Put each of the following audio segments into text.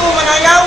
manayaw?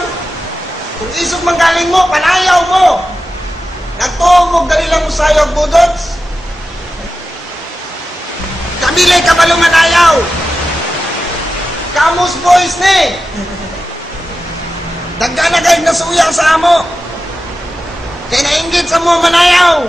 Kung isog manggaling mo, panayaw mo! Nagtuog mo dali lang mo sayog budots! Kabilay ka ba manayaw? Kamus boys ni! Dagka na kayo nasuyang sa amo! Kaya nainggit sa mo manayaw!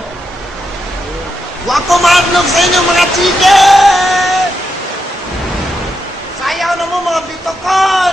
Wako maadlog sa inyo mga chicken! Sayaw na mo mga bitokon!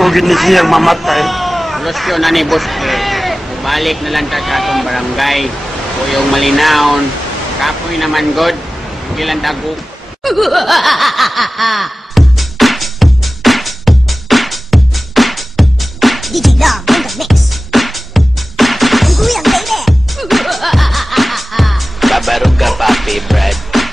Gusto gini siyang mamatay. Losyo na ni boss ko. Balik na lang ta sa atong barangay. Kuyong malinaon. Kapoy naman god. Hindi lang dagok.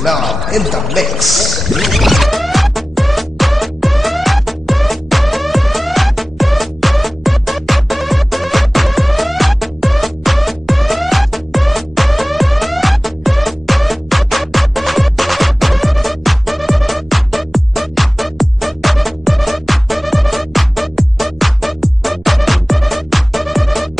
Now in the mix.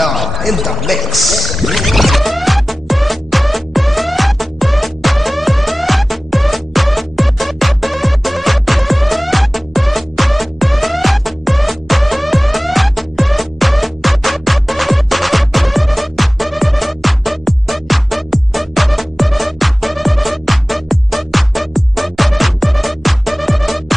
In the mix.